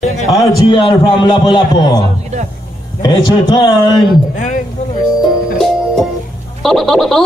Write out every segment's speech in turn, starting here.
RGR from Lapu-Lapu. It's your turn.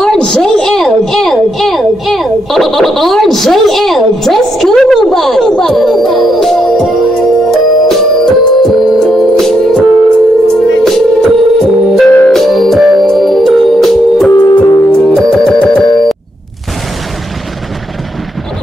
RJL, L, L, L, RJL, Disco Mobile.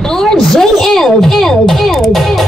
RJL, L, L, L.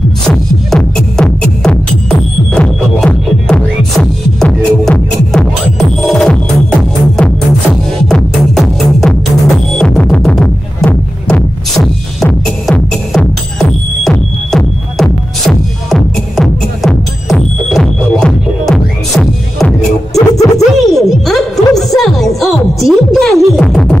今天